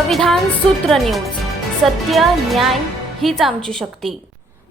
संविधान सूत्र न्यूज. सत्य न्याय हीच आमची शक्ती.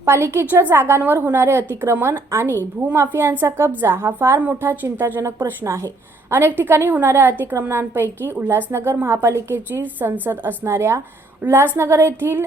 पालिकेच्या जागांवर होणारे अतिक्रमण आणि भूमाफियांचा कब्जा हा फार मोठा चिंताजनक प्रश्न आहे. अनेक ठिकाणी होणाऱ्या अतिक्रमणांपैकी उल्हासनगर महापालिकेची संसद असणाऱ्या उल्हासनगर येथील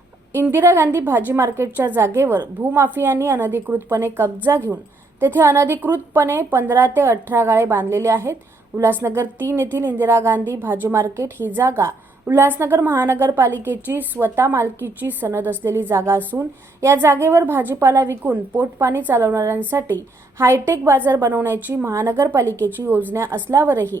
इंदिरा गांधी भाजी मार्केटच्या जागेवर भूमाफियांनी अनधिकृतपणे कब्जा घेऊन तेथे अनधिकृतपणे पंधरा ते अठरा गाळे बांधलेले आहेत. उल्हासनगर तीन येथील इंदिरा गांधी भाजी मार्केट ही जागा उल्हासनगर महानगरपालिकेची स्वतः मालकीची सनद असलेली जागा असून या जागेवर भाजीपाला विकून पोटपाणी चालवणाऱ्यांसाठी हायटेक बाजार बनवण्याची महानगरपालिकेची योजना असल्यावरही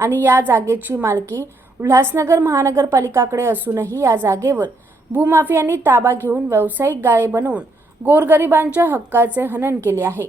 आणि या जागेची मालकी उल्हासनगर महानगरपालिकाकडे असूनही या जागेवर भूमाफियांनी ताबा घेऊन व्यावसायिक गाळे बनवून गोरगरिबांच्या हक्काचे हनन केले आहे.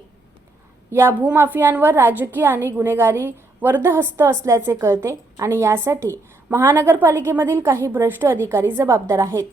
या भूमाफियांवर राजकीय आणि गुन्हेगारी वर्धहस्त असल्याचे कळते आणि यासाठी महानगरपालिकेमधील काही भ्रष्ट अधिकारी जबाबदार आहेत.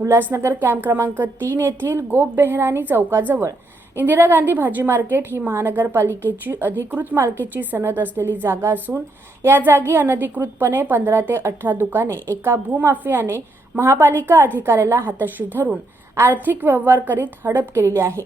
उल्हासनगर कॅम्प क्रमांक तीन येथील गोप बेहरानी चौकाजवळ इंदिरा गांधी भाजी मार्केट ही महानगरपालिकेची अधिकृत मालकीची सनद असलेली जागा असून या जागी अनधिकृतपणे पंधरा ते अठरा दुकाने एका भूमाफियाने महापालिका अधिकाऱ्याला हाताशी धरून आर्थिक व्यवहार करीत हडप केलेली आहे.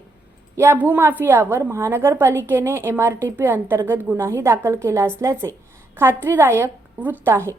या भूमाफियावर महानगरपालिकेने एमआरटीपी अंतर्गत गुन्हाही दाखल केला असल्याचे खात्रीदायक वृत्त आहे.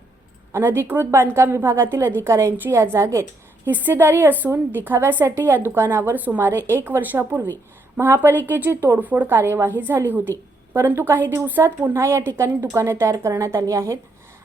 अनधिकृत बांधकाम विभागातील अधिकाऱ्यांची या जागेत हिस्सेदारी असून दिखाव्यासाठी या दुकानावर सुमारे एक वर्षापूर्वी महापालिकेची तोडफोड कार्यवाही झाली होती. परंतु काही दिवसात पुन्हा या ठिकाणी दुकाने तयार करण्यात आली आहेत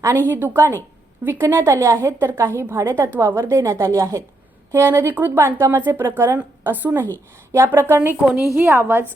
आणि ही दुकाने विकण्यात आली आहेत तर काही भाडेतत्वावर देण्यात आली आहेत. हे अनधिकृत बांधकामाचे प्रकरण असूनही या प्रकरणी कोणीही आवाज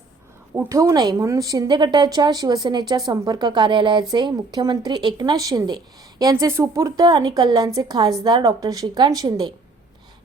उठवू नये म्हणून शिंदे गटाच्या शिवसेनेच्या संपर्क कार्यालयाचे मुख्यमंत्री एकनाथ शिंदे यांचे सुपूर्त आणि कल्याणचे खासदार डॉक्टर श्रीकांत शिंदे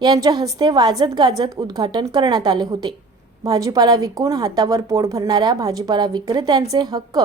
यांच्या हस्ते वाजत गाजत उद्घाटन करण्यात आले होते. भाजीपाला विकून हातावर पोट भरणाऱ्या भाजीपाला विक्रेत्यांचे हक्क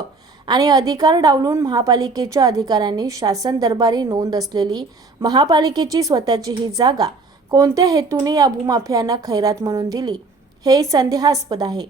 आणि अधिकार डावलून महापालिकेच्या अधिकाऱ्यांनी शासन दरबारी नोंद असलेली महापालिकेची स्वतःची ही जागा कोणत्या हेतूने या भूमाफियांना खैरात म्हणून दिली हे संदेहास्पद आहे.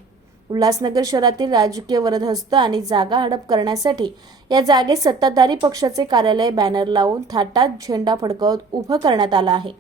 उल्हासनगर शहरातील राजकीय वरदहस्त आणि जागा हडप करण्यासाठी या जागेत सत्ताधारी पक्षाचे कार्यालय बॅनर लावून थाटात झेंडा फडकवत उभं करण्यात आला आहे.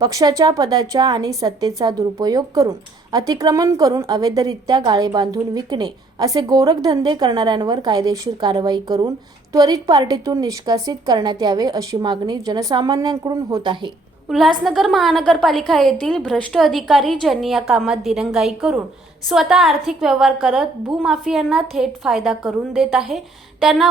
पक्षाच्या पदाच्या आणि सत्तेचा दुरुपयोग करून अतिक्रमण करून अवैधरित्या गाळे बांधून विकणे असे गोरखधंदे करणाऱ्यांवर कायदेशीर कारवाई करून त्वरित पार्टीतून निष्कासित करण्यात यावे अशी मागणी जनसामान्यांकडून होत आहे. उल्हासनगर महानगरपालिका येथील भ्रष्ट अधिकारी ज्यांनी या कामात दिरंगाई करून स्वतः आर्थिक व्यवहार करत भूमाफियांना थेट फायदा करून देत आहे त्यांना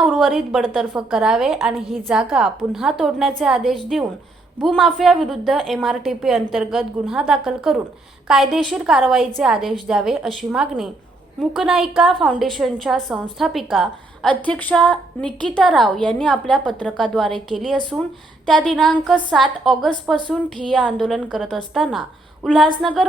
उर्वरित बडतर्फ करावे आणि ही जागा पुन्हा तोडण्याचे आदेश देऊन भूमाफिया विरुद्ध पी अंतर्गत गुन्हा दाखल करून कायदेशीर कारवाईचे आदेश द्यावे अशी मागणी मुकनायिका फाउंडेशनच्या संस्थापिका अध्यक्षा निकिता राव यांनी आपल्या पत्रकाद्वारे केली असून त्या दिनांक सात ऑगस्टपासून ठिय्या आंदोलन करत असताना उल्हासनगर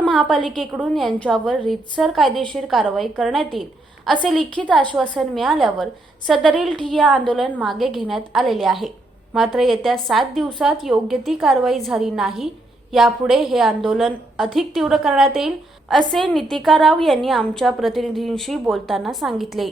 महापालिकेकडून यांच्यावर रितसर कायदेशीर कारवाई करण्यात येईल असे लिखित आश्वासन मिळाल्यावर सदरील ठिय्या आंदोलन मागे घेण्यात आलेले आहे. मात्र येत्या सात दिवसात योग्य ती कारवाई झाली नाही यापुढे हे आंदोलन अधिक तीव्र करण्यात येईल असे नितिका राव यांनी आमच्या प्रतिनिधींशी बोलताना सांगितले.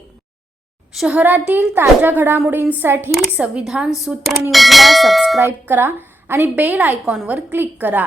शहरातील ताज्या घडामोडींसाठी संविधान सूत्र न्यूजला सबस्क्राईब करा आणि बेल आयकॉनवर क्लिक करा.